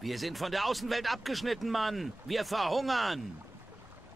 Wir sind von der Außenwelt abgeschnitten, Mann. Wir verhungern.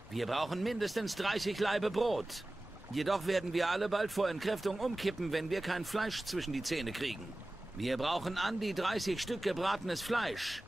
Wir brauchen mindestens 30 Laibe Brot. Jedoch werden wir alle bald vor Entkräftung umkippen, wenn wir kein Fleisch zwischen die Zähne kriegen. Wir brauchen an die 30 Stück gebratenes Fleisch.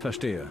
Verstehe.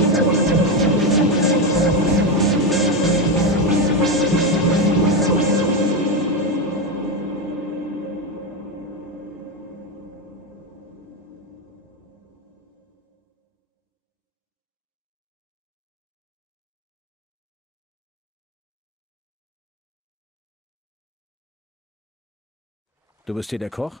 Du bist hier der Koch?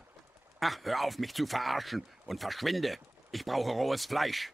Ach, hör auf, mich zu verarschen und verschwinde. Ich brauche rohes Fleisch.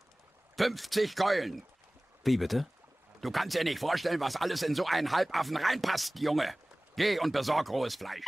50 Keulen. Wie bitte? Du kannst dir nicht vorstellen, was alles in so einen Halbaffen reinpasst, Junge. Geh und besorg rohes Fleisch.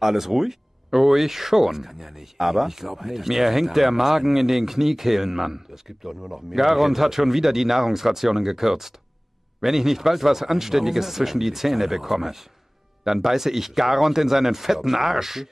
Alles ruhig? Oh, ich schon. Aber? Mir hängt der Magen in den Kniekehlen, Mann. Garond hat schon wieder die Nahrungsrationen gekürzt. Wenn ich nicht bald was Anständiges zwischen die Zähne bekomme, dann beiße ich Garond in seinen fetten Arsch.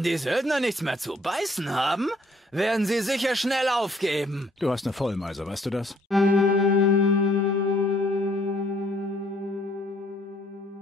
Wenn die Söldner nichts mehr zu beißen haben, werden sie sicher schnell aufgeben. Du hast eine Vollmeise, weißt du das?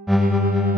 Left,